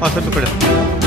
ಹಾಂ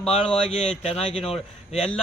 ಭಾಳ ಭಾಳವಾಗಿ ಚೆನ್ನಾಗಿ ನೋಡಿ ಎಲ್ಲ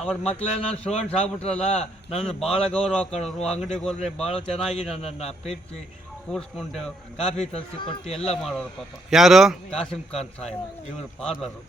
ಅವ್ರ ಅವ್ರ ನಾನು ಸ್ಟೂಡೆಂಟ್ಸ್ ಆಗ್ಬಿಟ್ರಲ್ಲ ನನ್ನ ಭಾಳ ಗೌರವ ಕೊಡೋರು ಅಂಗಡಿಗೆ ಹೋದರೆ ಭಾಳ ಚೆನ್ನಾಗಿ ನನ್ನನ್ನು ಪ್ರೀತಿ ಕೂರಿಸ್ಕೊಂಡು ಕಾಫಿ ತರಿಸಿ ಕೊಟ್ಟು ಎಲ್ಲ ಮಾಡೋರು ಪಾಪ. ಯಾರು? ಕಾಸಿಂ ಖಾನ್ ಸಾಹೇಬ್ ಇವರು ಫಾದರು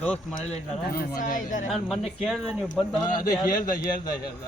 ದೋಸ್ತ್ ಮನೇಲಿ ಇದ್ದಾರೆ? ನಾನು ಮೊನ್ನೆ ಕೇಳಿದೆ ನೀವು ಬಂದ ಅದೇ ಹೇಳ್ದೆ ಹೇಳ್ದೆ ಹೇಳ್ದ.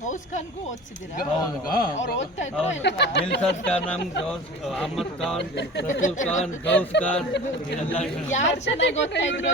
ಹೌಸ್ ಖಾನ್ಗೂ ಓದಿಸಿದ್ದೀರಾ? ಹೌದು. ಅವ್ರು ಓದ್ತಾ ಇದ್ರ ದಿಲ್ಸದ್ ಖಾನ್ ನಮ್ ಗೌಸ್ ಅಹಮದ್ ಖಾನ್ ರಸೂಲ್ ಖಾನ್ ಗೌಸ್ ಖಾನ್ ಎಲ್ಲ ಯಾರು ಚೆನ್ನಾಗಿ ಓದ್ತಾ ಇದ್ರು?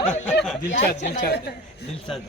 ದಿಲ್ಶಾದ್ ದಿಲ್ಶಾದ್ ದಿಲ್ಸದ್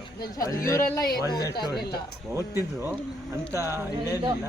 ಇವರೆಲ್ಲ ಏನು ಒಳ್ಳೆ ಓದ್ತಾ ಇರ್ಲಿಲ್ಲ. ಓದ್ತಿದ್ರು ಅಂತ ಇದೇನಿಲ್ಲ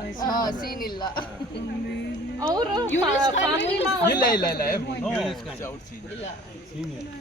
ಸೀನ್ ಇಲ್ಲ. ಅವರು ಇಲ್ಲ. ಇಲ್ಲ ಇಲ್ಲ ಇಲ್ಲ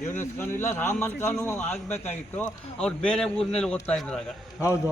ಯೂನಿಸ್ ಖಾನ್ ಇಲ್ಲ ರಾಮನ್ ಖಾನು ಆಗ್ಬೇಕಾಗಿತ್ತು. ಅವ್ರು ಬೇರೆ ಊರಿನಲ್ಲಿ ಓದ್ತಾ ಇದ್ರು ಆಗ. ಹೌದು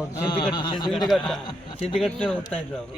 ಓದ್ತಾ ಇದ್ರು ಅವರು.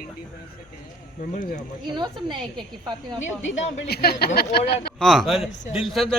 ದಿಲ್ಸದ್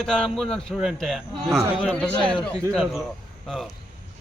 ನನ್ನ ಸ್ಟೂಡೆಂಟೇ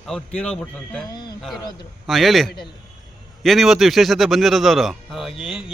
ಅವ್ರು ತೀರೋಗ್ಬಿಟ್ರಂತೆ. ಹಾ. ಹೇಳಿ. ಏನು ಇವತ್ತು ವಿಶೇಷತೆ ಬಂದಿರೋದು ಅವರು?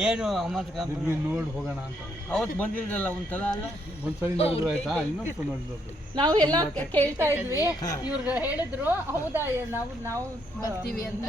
ಏನು ಅಹಮದ್ ಖಾನ್ ನೋಡಿ ಹೋಗೋಣ ಅಂತ. ಅವತ್ತು ಬಂದಿದ್ರಲ್ಲ ಒಂದ್ಸಲ ಅಲ್ಲ? ಒಂದ್ಸರಿ ನೋಡಿದ್ರು ಆಯ್ತಾ? ಇನ್ನೊಂದು ನೋಡಿದ್ರು ನಾವು ಎಲ್ಲ ಕೇಳ್ತಾ ಇದ್ವಿ. ಇವ್ರು ಹೇಳಿದ್ರು ಹೌದಾ ನಾವು ನಾವು ಬರ್ತೀವಿ ಅಂತ.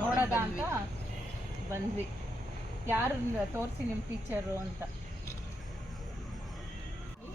ನೋಡೋದ ಅಂತ. ಬಂದ್ವಿ. ಯಾರು ತೋರಿಸಿ ನಿಮ್ಮ ಟೀಚರು ಅಂತ.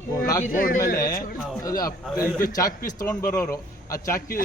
ಬೋರ್ಡ್ ಮೇಲೆ ಅದು ಚಾಕ್ ಪೀಸ್ ತಗೊಂಡ್ ಬರೋರು. ಆ ಚಾಕಿ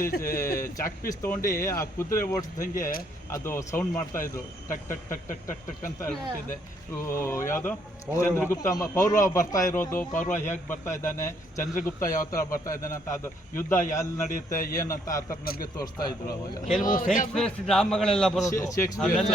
ಚಾಕ್ ಪೀಸ್ ತೊಗೊಂಡು ಆ ಕುದುರೆ ಓಡಿಸ್ದಂಗೆ ಅದು ಸೌಂಡ್ ಮಾಡ್ತಾ ಇದ್ರು. ಟಕ್ ಟಕ್ ಟಕ್ ಟಕ್ ಟಕ್ ಟಕ್ ಅಂತ ಹೇಳ್ಬಿಟ್ಟಿದೆ ಯಾವುದು? ಚಂದ್ರಗುಪ್ತ ಪೌರ್ವ ಪೌರವ ಬರ್ತಾ ಇರೋದು ಪೌರ್ವ ಹೇಗೆ ಬರ್ತಾ ಇದ್ದಾನೆ ಚಂದ್ರಗುಪ್ತ ಯಾವ ಥರ ಬರ್ತಾ ಇದ್ದಾನೆ ಅಂತ ಅದು ಯುದ್ಧ ಎಲ್ಲಿ ನಡೆಯುತ್ತೆ ಏನಂತ ಆ ಥರ ನಮಗೆ ತೋರಿಸ್ತಾ ಇದ್ರು ಅವಾಗ. ಕೆಲವು ಶೇಕ್ಸ್ಪಿಯರ್ ಡ್ರಾಮಾಗಳೆಲ್ಲ ಬರೋದು. ಶೇಕ್ಸ್ಪಿಯರ್.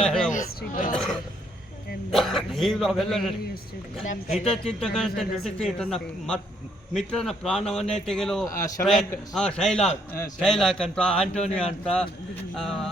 ಈಗ ಅವೆಲ್ಲ ಹಿತಚಿಂತಕಂತ ನಟಿಸಿ ತನ್ನ ಮತ್ ಮಿತ್ರನ ಪ್ರಾಣವನ್ನೇ ತೆಗೆಲು ಆ ಶೈಲಾಕ್. ಶೈಲಾಕ್. ಅಂತ ಆಂಟೋನಿಯೋ ಅಂತ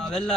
ಅವೆಲ್ಲ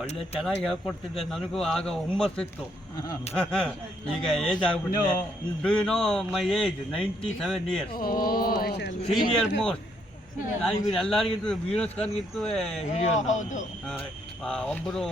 ಒಳ್ಳೆ ಚೆನ್ನಾಗಿ ಹೇಳ್ಕೊಡ್ತಿದ್ದೆ. ನನಗೂ ಆಗ ಹುಮ್ಮಸ್ಸಿತ್ತು. ಈಗ ಏಜ್ ಆಗ್ಬಿಟ್ಟು do you know my age ninety seven years senior most ನಾನು ಎಲ್ಲರಿಗಿಂತ ವಿನೋದ್ ಖಾನ್ಗಿಂತೂ ಹೌದು. ಒಬ್ಬರು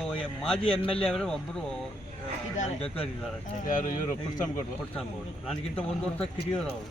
ಮಾಜಿ ಎಂ ಎಲ್ ಎ ಅವರು ಒಬ್ಬರು ಜೊತೆ ಇದ್ದಾರೆ. ಯಾರು ಇವರು? ನನಗಿಂತ ಒಂದು ವರ್ಷ ಕಿರಿಯೋರು ಅವರು.